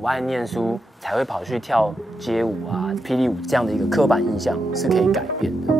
不爱念书才会跑去跳街舞啊、霹雳舞这样的一个刻板印象是可以改变的。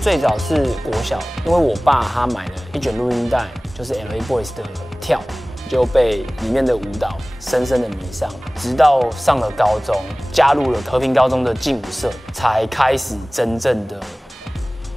最早是国小，因为我爸他买了一卷录音带，就是 L A Boys 的跳，就被里面的舞蹈深深的迷上。直到上了高中，加入了和平高中的劲舞社，才开始真正的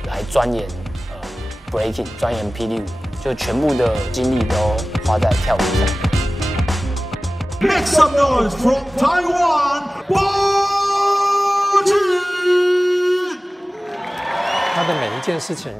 来钻研呃 breaking，钻研霹雳舞，就全部的精力都花在跳舞上。Make some noise from Taiwan, Boji! 他的每一件事情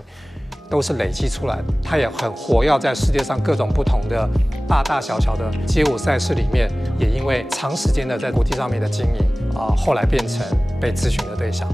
都是累积出来的，他也很活跃在世界上各种不同的大大小小的街舞赛事里面，也因为长时间的在国际上面的经营啊、后来变成被咨询的对象。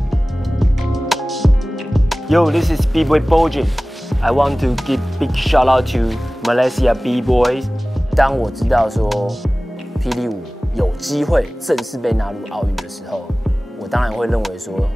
Yo, this is B-Boy Bojin. I want to give big shout out to Malaysia B-Boys. 当我知道说霹雳舞有机会正式被纳入奥运的时候，我当然会认为说，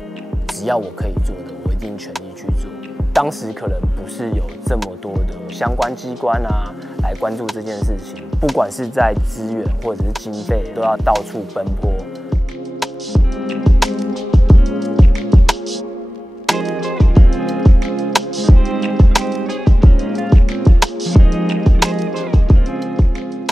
只要我可以做的，我一定全力去做。当时可能不是有这么多的相关机关啊来关注这件事情，不管是在资源或者是经费，都要到处奔波。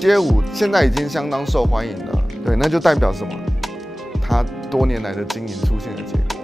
街舞现在已经相当受欢迎了，对，那就代表什么？他多年来的经营出现的结果，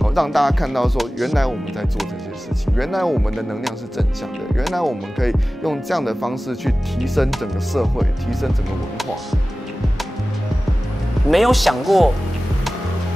好，让大家看到说，原来我们在做这些事情，原来我们的能量是正向的，原来我们可以用这样的方式去提升整个社会，提升整个文化。没有想过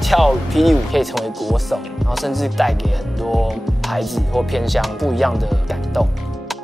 跳霹雳舞可以成为国手，然后甚至带给很多孩子或偏乡不一样的感动。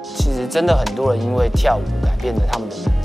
其实真的很多人因为跳舞改变了他们的人生，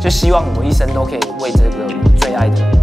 就希望我一生都可以为这个我最爱的